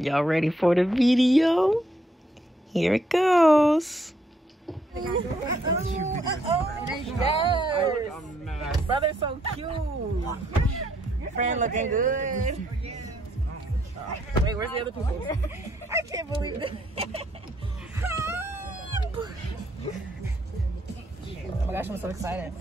Y'all ready for the video? Here it goes. Yes. Brother's so cute. Friend looking good. Wait, where's the other people? I can't believe this. Oh my gosh, I'm so excited.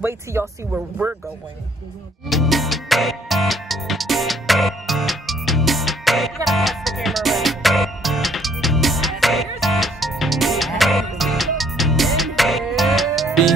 Wait till y'all see where we're going.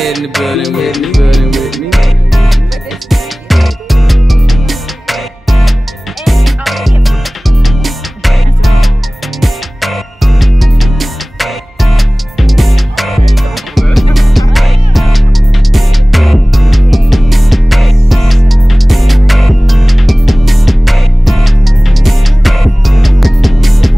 Head in the building with me.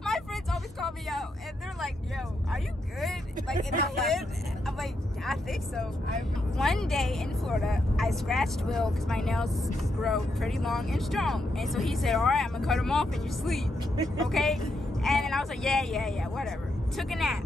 My friends always call me out and they're like, yo, are you good? Like in the lid? I'm like, I think so. I, one day in Florida, I scratched Will because my nails grow pretty long and strong. And so he said, all right, I'm going to cut them off in your sleep. Okay? and then I was like, yeah, yeah, yeah, whatever. Took a nap.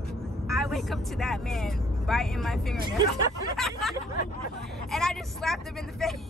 I wake up to that man biting my fingernail. and I just slapped him in the face.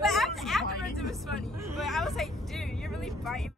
But after, afterwards, it was funny. But I was like, dude, you're really biting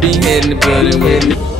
Be in the building with me.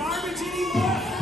Garbage anymore?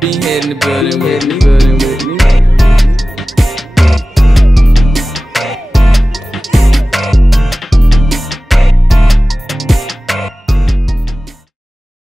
be hitting the building with me, building with me.